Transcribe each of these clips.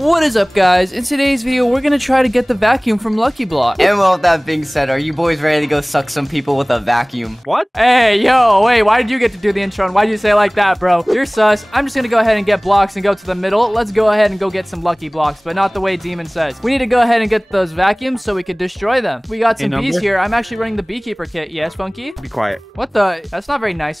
What is up, guys? In today's video, we're gonna try to get the vacuum from Lucky Block. And well, with that being said, are you boys ready to go suck some people with a vacuum? What? Hey, yo, wait, why did you get to do the intro and why did you say it like that, bro? You're sus. I'm just gonna go ahead and get blocks and go to the middle. Let's go ahead and go get some lucky blocks, but not the way Demon says. We need to go ahead and get those vacuums so we could destroy them. We got some Hey, bees here. I'm actually running the beekeeper kit. Yes, Funky? Be quiet. What the? That's not very nice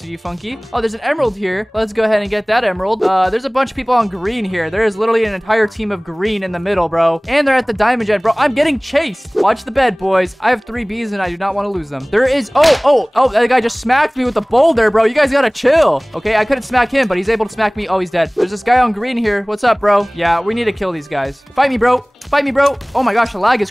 of you, Funky. Oh, there's an emerald here. Let's go ahead and get that emerald. Uh, there's a bunch of people on green here. There is literally an entire team of green in the middle, bro. And they're at the diamond gen, bro. I'm getting chased. Watch the bed, boys. I have three bees and I do not want to lose them. There is, oh, oh, oh, that guy just smacked me with the boulder, bro. You guys gotta chill. Okay, I couldn't smack him, but he's able to smack me. Oh, he's dead. There's this guy on green here. What's up, bro? Yeah, we need to kill these guys. Fight me, bro. Fight me, bro. Oh my gosh, the lag is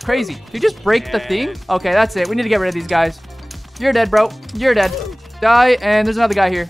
crazy. Did you just break the thing? Okay, that's it. We need to get rid of these guys. You're dead, bro. You're dead. Die, and there's another guy here.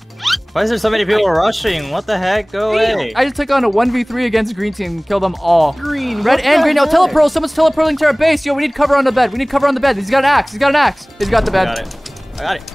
Why is there so many people rushing? What the heck? Go away. I just took on a 1v3 against green team and killed them all. Green. Red and green. Now telepearl. Someone's teleporting to our base. Yo, we need cover on the bed. We need cover on the bed. He's got an axe. He's got an axe. He's got the I bed. got it. I got it.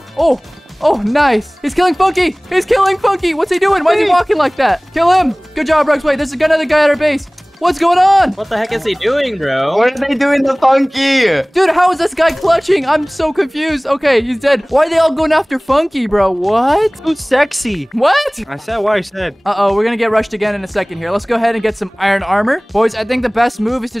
Oh, oh, nice. He's killing Funky. He's killing Funky. What's he doing? Why is he walking like that? Kill him. Good job, Rex. Wait, there's another guy at our base. What's going on? What the heck is he doing, bro? What are they doing to Funky? Dude, how is this guy clutching? I'm so confused. Okay, he's dead. Why are they all going after Funky, bro? What? Too sexy. What? I said what I said. Uh-oh, we're gonna get rushed again in a second here. Let's go ahead and get some iron armor. Boys, I think the best move is to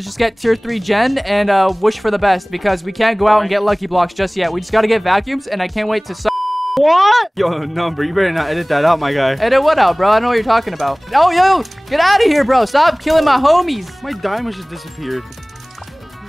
just get tier 3 gen and uh, wish for the best because we can't go out and get lucky blocks just yet. We just gotta get vacuums and I can't wait to suck. What? Yo, number. You better not edit that out, my guy. Edit what out, bro? I don't know what you're talking about. Oh, yo, get out of here, bro. Stop killing my homies. My diamond just disappeared.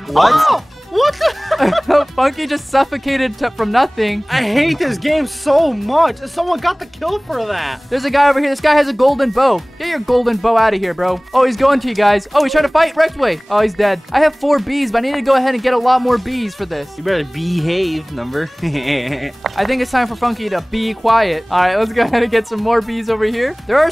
What? Oh, what the? Funky just suffocated from nothing. I hate this game so much. Someone got the kill for that. There's a guy over here. This guy has a golden bow. Get your golden bow out of here, bro. Oh, he's going to you guys. Oh, he's trying to fight Rektway. Oh, he's dead. I have four bees, but I need to go ahead and get a lot more bees for this. You better behave, number. I think it's time for Funky to be quiet. All right, let's go ahead and get some more bees over here. There are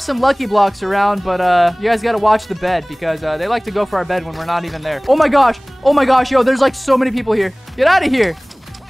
some lucky blocks around, but uh, you guys got to watch the bed because uh, they like to go for our bed when we're not even there. Oh my gosh. Oh my gosh, yo, there's like so many people here. Get out of here.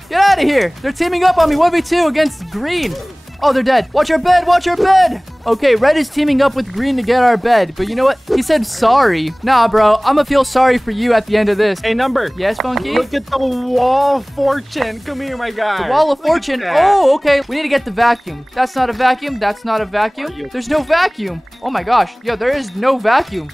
Get out of here. They're teaming up on me 1v2 against green. Oh, they're dead. Watch our bed. Watch our bed. Okay, red is teaming up with green to get our bed. But you know what? He said sorry. Nah, bro. I'm gonna feel sorry for you at the end of this. hey, number. Yes, Funky? Look at the wall of fortune. Come here, my guy. The wall of Look fortune. Oh, okay. We need to get the vacuum. That's not a vacuum. That's not a vacuum. There's no vacuum. Oh my gosh. Yo, there is no vacuum.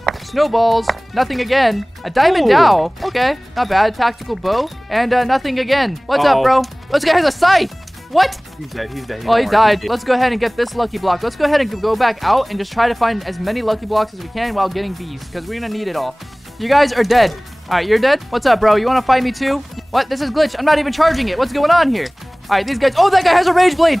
Snowballs. Nothing again. A diamond Ooh. dao. Okay. Not bad. Tactical bow. And uh, nothing again. What's up, Uh-oh. bro? This guy has a scythe. What? He's dead. He's dead. He's Oh, he died. Let's go ahead and get this lucky block. Let's go ahead and go back out and just try to find as many lucky blocks as we can while getting bees because we're going to need it all. You guys are dead. All right, you're dead? What's up, bro? You want to fight me too? What? This is glitch. I'm not even charging it. What's going on here? All right, these guys. Oh, that guy has a rage blade.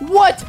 What?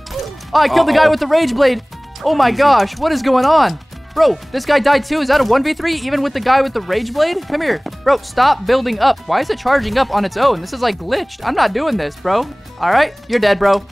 Oh, I killed the guy with the rage blade. Oh my gosh, what is going on? Bro, this guy died too. Is that a 1v3 even with the guy with the rage blade? Come here. Bro, stop building up. Why is it charging up on its own? This is like glitched. I'm not doing this, bro. All right, you're dead, bro.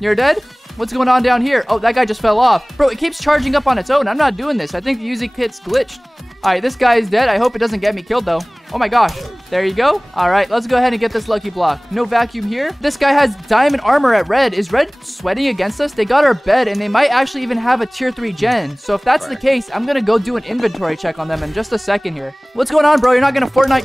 You're dead? What's going on down here? Oh, that guy just fell off. Bro, it keeps charging up on its own. I'm not doing this. I think the music kit's glitched. All right, this guy is dead. I hope it doesn't get me killed, though. Oh my gosh. There you go. All right, let's go ahead and get this lucky block. No vacuum here. This guy has diamond armor at red. Is red sweating against us? They got our bed, and they might actually even have a tier 3 gen. So if that's the case, I'm going to go do an inventory check on them in just a second here. What's going on, bro? You're not going to Fortnite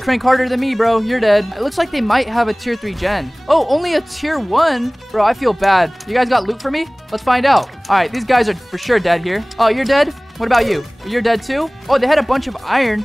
crank harder than me, bro. You're dead. It looks like they might have a tier 3 gen. Oh, only a tier 1? Bro, I feel bad. You guys got loot for me? Let's find out. All right, these guys are for sure dead here. Oh, you're dead? What about you? You're dead too? Oh, they had a bunch of iron.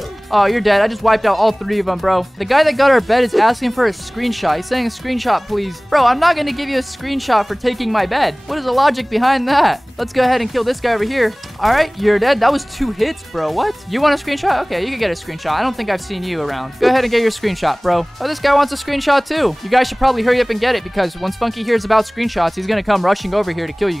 Oh, you're dead. I just wiped out all three of them, bro. The guy that got our bed is asking for a screenshot. He's saying a screenshot, please. Bro, I'm not going to give you a screenshot for taking my bed. What is the logic behind that? Let's go ahead and kill this guy over here. All right, you're dead. That was two hits, bro. What? You want a screenshot? Okay, you can get a screenshot. I don't think I've seen you around. Go ahead and get your screenshot, bro. Oh, this guy wants a screenshot too. You guys should probably hurry up and get it because once Funky hears about screenshots, he's going to come rushing over here to kill you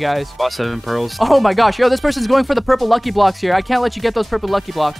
guys. Bought seven pearls. Oh my gosh, yo, this person's going for the purple lucky blocks here. I can't let you get those purple lucky blocks.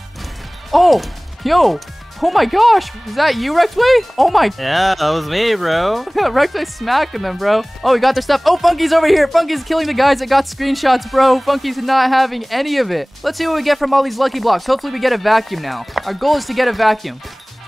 Oh, yo. Oh my gosh, is that you, Rektway? Oh my, Yeah, that was me, bro. Rektway smacking them, bro. Oh, we got their stuff. Oh, Funky's over here. Funky's killing the guys that got screenshots, bro. Funky's not having any of it. Let's see what we get from all these lucky blocks. Hopefully we get a vacuum now. Our goal is to get a vacuum.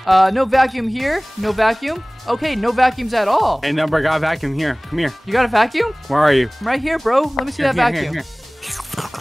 Uh, no vacuum here. No vacuum. Okay, no vacuums at all. Hey, number. I got a vacuum here. Come here. You got a vacuum? Where are you? I'm right here, bro. Let me see Here, that here, vacuum. here, here.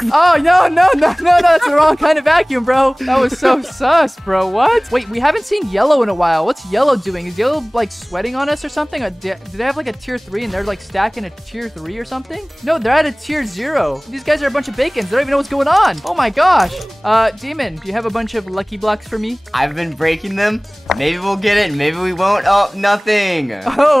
Oh, no, no, no, no, no. That's the wrong kind of vacuum, bro. That was so sus, bro. What? Wait, we haven't seen yellow in a while. What's yellow doing? Is yellow, like, sweating on us or something? Do do they have, like, a tier 3 and they're, like, stacking a tier 3 or something? No, they're at a tier 0. These guys are a bunch of bacons. They don't even know what's going on. Oh, my gosh. Uh, Demon, do you have a bunch of lucky blocks for me? I've been breaking them. Maybe we'll get it, maybe we won't. Oh, nothing. Oh,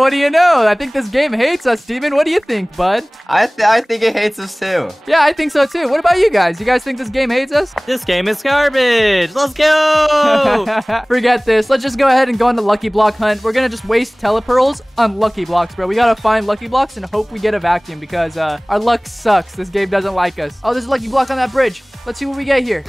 what do you know? I think this game hates us, Demon. What do you think, bud? I th I think it hates us too. Yeah, I think so, too. What about you guys? You guys think this game hates us? This game is garbage. Let's go. Forget this. Let's just go ahead and go on the lucky block hunt. We're gonna just waste telepearls on lucky blocks, bro. We gotta find lucky blocks and hope we get a vacuum because uh, our luck sucks. This game doesn't like us. Oh, there's a lucky block on that bridge. Let's see what we get here.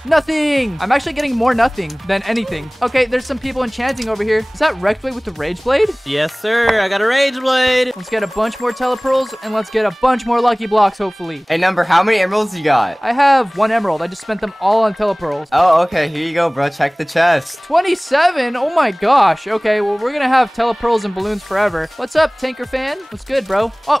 Nothing. I'm actually getting more nothing than anything. Okay, there's some people enchanting over here. Is that Rectblade with the Rage Blade? yes, sir. I got a rage blade. Let's get a bunch more telepearls and let's get a bunch more lucky blocks, hopefully. Hey, number, how many emeralds you got? I have one emerald. I just spent them all on telepearls. Oh, okay, here you go, bro. Check the chest. 27? Oh my gosh. Okay, well, we're gonna have telepearls and balloons forever. What's up, Tanqr fan? What's good, bro? Oh,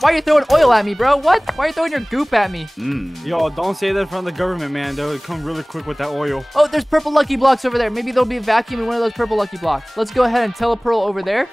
why are you throwing oil at me, bro? What? Why are you throwing your goop at me? Mmm. Yo, don't say that in front of the government, man. They'll come really quick with that oil. Oh, there's purple lucky blocks over there. Maybe there'll be a vacuum in one of those purple lucky blocks. Let's go ahead and telepearl over there.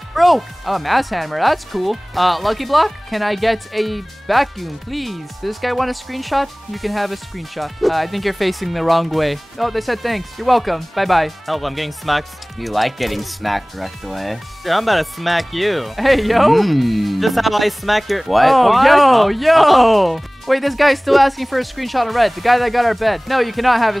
Bro, oh, a mass hammer. That's cool. Uh, lucky block, can I get a vacuum, please? Does this guy want a screenshot? You can have a screenshot. Uh, I think you're facing the wrong way. Oh, they said thanks. You're welcome. Bye-bye. Help, I'm getting smacked. You like getting smacked right away. Dude, I'm about to smack you. Hey, yo. Mmm. Just how I smack your. What? Oh, What? yo, yo. Wait, this guy's still asking for a screenshot of red. The guy that got our bed. No, you cannot have a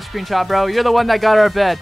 screenshot, bro. You're the one that got our bed.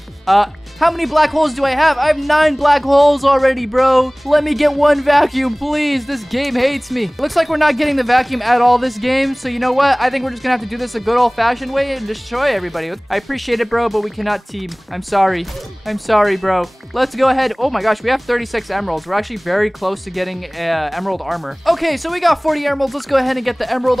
Uh, how many black holes do I have? I have nine black holes already, bro. Let me get one vacuum, please. This game hates me. Looks like we're not getting the vacuum at all this game. So you know what? I think we're just gonna have to do this a good old-fashioned way and destroy everybody. I appreciate it, bro, but we cannot team. I'm sorry. I'm sorry, bro. Let's go ahead. Oh my gosh, we have 36 emeralds. We're actually very close to getting uh, emerald armor. Okay, so we got 40 emeralds. Let's go ahead and get the emerald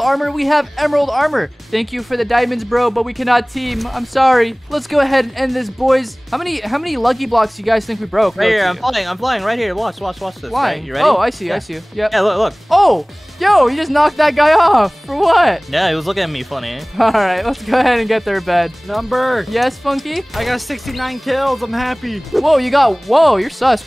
armor. We have emerald armor. Thank you for the diamonds, bro, but we cannot team. I'm sorry. Let's go ahead and end this, boys. How many how many lucky blocks do you guys think we broke? Right here, I'm flying. I'm flying right here. Watch, watch, watch this. Flying. Right, you ready? Oh, I see. I see. Yep. Yeah, look, look. Oh, yo, you just knocked that guy off. For what? Yeah, he was looking at me funny. All right, let's go ahead and get their bed. Number. Yes, Funky? I got 69 kills. I'm happy. Whoa, you got, whoa, you're sus,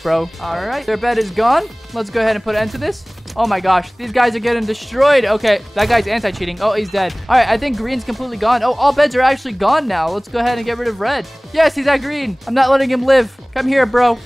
bro. All right, their bed is gone. Let's go ahead and put an end to this. Oh my gosh, these guys are getting destroyed. Okay, that guy's anti-cheating. Oh, he's dead. All right, I think green's completely gone. Oh, all beds are actually gone now. Let's go ahead and get rid of red. Yes, he's at green. I'm not letting him live. Come here, bro. All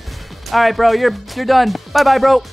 right, bro, you're you're done. Bye-bye, bro.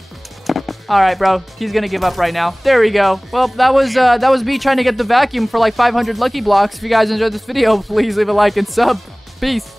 All right, bro. He's gonna give up right now. There we go. Well, that was uh, that was me trying to get the vacuum for like 500 lucky blocks. If you guys enjoyed this video, please leave a like and sub. Peace.